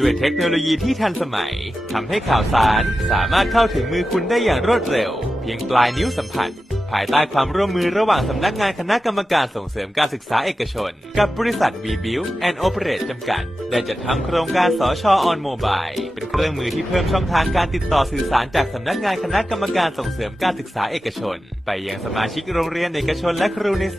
ด้วยเทคโนโลยีที่ทันสมัยทำให้ข่าวสารสามารถเข้าถึงมือคุณได้อย่างรวดเร็ว เพียงปลายนิ้วสัมผัส ภายใต้ความร่วมมือระหว่างสำนักงานคณะกรรมการส่งเสริมการศึกษาเอกชน กับบริษัท v b u i l d and Operate จำกัด ได้จัดทำโครงการสอชออนโมบายเป็นเครื่องมือที่เพิ่มช่องทางการติดต่อสื่อสารจากสำนักงานคณะกรรมการส่งเสริมการศึกษาเอกชน ไปยังสมาชิกโรงเรียนเอกชนและครูใน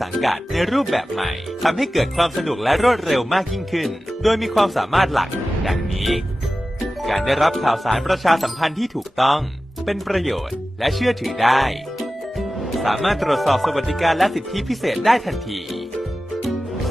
สังกัดในรูปแบบใหม่ทำให้เกิดความสนุกและรวดเร็วมากยิ่งขึ้น โดยมีความสามารถหลัก ดังนี้ การได้รับข่าวสารประชาสัมพันธ์ที่ถูกต้อง เป็นประโยชน์และเชื่อถือได้ สามารถตรวจสอบสวัสดิการและสิทธิพิเศษได้ทันที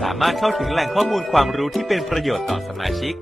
สามารถเข้าถึงแหล่งข้อมูลความรู้ที่เป็นประโยชน์ต่อสมาชิก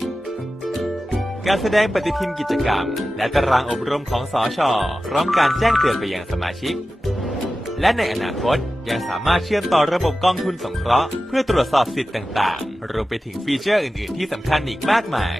การแสดงปฏิทินกิจกรรม และตารางอบรมของสอชอพร้อมการแจ้งเตือนไปยังสมาชิก และในอนาคตยังสามารถเชื่อมต่อระบบกองทุนสงเคราะห์เพื่อตรวจสอบสิทธิ์ต่างๆ รวมไปถึงฟีเจอร์อื่นๆ ที่สำคัญอีกมากมาย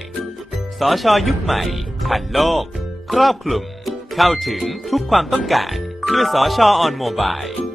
สอชอยุคใหม่ทันโลก ครอบคลุม เข้าถึงทุกความต้องการด้วยสอชอออนโมบาย